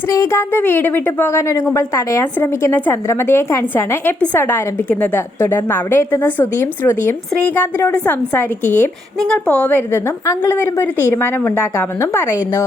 ശ്രീകാന്ത് വീട് വിട്ടു പോകാൻ ഒരുങ്ങുമ്പോൾ തടയാൻ ശ്രമിക്കുന്ന ചന്ദ്രമതിയെ കാണിച്ചാണ് എപ്പിസോഡ് ആരംഭിക്കുന്നത്. തുടർന്ന് അവിടെ എത്തുന്ന ശ്രുതിയും ശ്രുതിയും ശ്രീകാന്തിനോട് സംസാരിക്കുകയും നിങ്ങൾ പോവരുതെന്നും അങ്കിൾ വരുമ്പോൾ ഒരു തീരുമാനം ഉണ്ടാക്കാമെന്നും പറയുന്നു.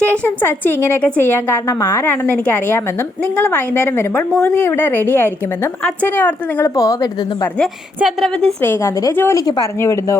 ശേഷം സച്ചി ഇങ്ങനെയൊക്കെ ചെയ്യാൻ കാരണം ആരാണെന്ന് എനിക്ക് അറിയാമെന്നും നിങ്ങൾ വൈകുന്നേരം വരുമ്പോൾ മുറുകെ ഇവിടെ റെഡി ആയിരിക്കുമെന്നും അച്ഛനെ ഓർത്ത് നിങ്ങൾ പോവരുതെന്നും പറഞ്ഞ് ചന്ദ്രമതി ശ്രീകാന്തിനെ ജോലിക്ക് പറഞ്ഞു വിടുന്നു.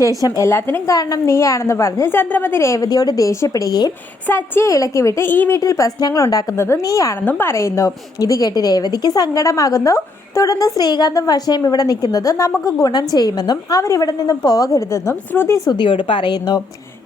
ശേഷം എല്ലാത്തിനും കാരണം നീയാണെന്ന് പറഞ്ഞ് ചന്ദ്രമതി രേവതിയോട് ദേഷ്യപ്പെടുകയും സച്ചിയെ ഇളക്കി വിട്ട് ഈ വീട്ടിൽ പ്രശ്നങ്ങൾ ഉണ്ടാക്കുന്നത് നീയാണെന്നും പറയുന്നു. ഇത് കേട്ട് രേവതിക്ക് സങ്കടമാകുന്നു. തുടർന്ന് ശ്രീകാന്തും വശയും ഇവിടെ നിൽക്കുന്നത് നമുക്ക് ഗുണം ചെയ്യുമെന്നും അവരിവിടെ നിന്നും പോകരുതെന്നും ശ്രുതി ശ്രുതിയോട് പറയുന്നു.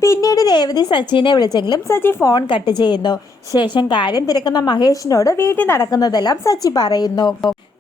പിന്നീട് രേവതി സച്ചിനെ വിളിച്ചെങ്കിലും സച്ചി ഫോൺ കട്ട് ചെയ്യുന്നു. ശേഷം കാര്യം തിരക്കുന്ന മഹേഷിനോട് വീട്ടിൽ നടക്കുന്നതെല്ലാം സച്ചി പറയുന്നു.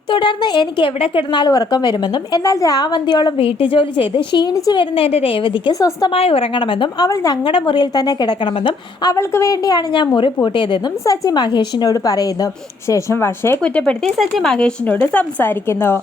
തുടർന്ന് എനിക്ക് എവിടെ കിടന്നാൽ ഉറക്കം വരുമെന്നും എന്നാൽ രാവന്തിയോളം വീട്ടുജോലി ചെയ്ത് ക്ഷീണിച്ചു വരുന്ന എന്റെ രേവതിക്ക് സ്വസ്ഥമായി ഉറങ്ങണമെന്നും അവൾ ഞങ്ങളുടെ മുറിയിൽ തന്നെ കിടക്കണമെന്നും അവൾക്ക് വേണ്ടിയാണ് ഞാൻ മുറി പൂട്ടിയതെന്നും സച്ചി മഹേഷിനോട് പറയുന്നു. ശേഷം വർഷയെ കുറ്റപ്പെടുത്തി സച്ചി മഹേഷിനോട് സംസാരിക്കുന്നു.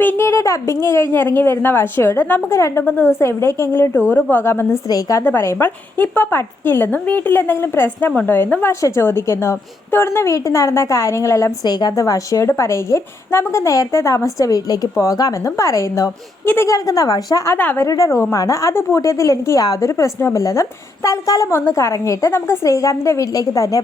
പിന്നീട് ഡബ്ബിങ് കഴിഞ്ഞ് ഇറങ്ങി വരുന്ന വർഷയോട് നമുക്ക് രണ്ട് മൂന്ന് ദിവസം എവിടേക്കെങ്കിലും ടൂർ പോകാമെന്ന് ശ്രീകാന്ത് പറയുമ്പോൾ ഇപ്പോൾ പറ്റില്ലെന്നും വീട്ടിൽ എന്തെങ്കിലും പ്രശ്നമുണ്ടോ എന്നും വർഷ ചോദിക്കുന്നു. തുടർന്ന് വീട്ടിൽ നടന്ന കാര്യങ്ങളെല്ലാം ശ്രീകാന്ത് വർഷയോട് പറയുകയും നമുക്ക് നേരത്തെ താമസിച്ച വീട്ടിലേക്ക് പോകാമെന്നും പറയുന്നു. ഇത് കേൾക്കുന്ന വർഷ അത് അവരുടെ റൂമാണ് അത് പൂട്ടിയതിൽ എനിക്ക് യാതൊരു പ്രശ്നവുമില്ലെന്നും തൽക്കാലം ഒന്ന് കറങ്ങിയിട്ട് നമുക്ക് ശ്രീകാന്തിന്റെ വീട്ടിലേക്ക് തന്നെ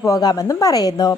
പോകാമെന്നും പറയുന്നു.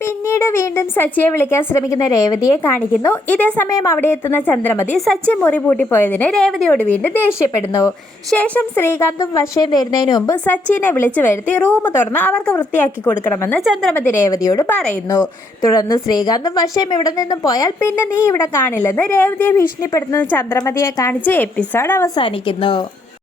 പിന്നീട് വീണ്ടും സച്ചിയെ വിളിക്കാൻ ശ്രമിക്കുന്ന രേവതിയെ കാണിക്കുന്നു. ഇതേ സമയം അവിടെ എത്തുന്ന ചന്ദ്രമതി സച്ചി മുറി പൂട്ടിപ്പോയതിന് രേവതിയോട് വീണ്ടും ദേഷ്യപ്പെടുന്നു. ശേഷം ശ്രീകാന്തും വശയും വരുന്നതിന് മുമ്പ് സച്ചിനെ വിളിച്ചു വരുത്തി റൂം തുറന്ന് അവർക്ക് വൃത്തിയാക്കി കൊടുക്കണമെന്ന് ചന്ദ്രമതി രേവതിയോട് പറയുന്നു. തുടർന്ന് ശ്രീകാന്തും വശയും ഇവിടെ നിന്നും പോയാൽ പിന്നെ നീ ഇവിടെ കാണില്ലെന്ന് രേവതിയെ ഭീഷണിപ്പെടുത്തുന്ന ചന്ദ്രമതിയെ കാണിച്ച് എപ്പിസോഡ് അവസാനിക്കുന്നു.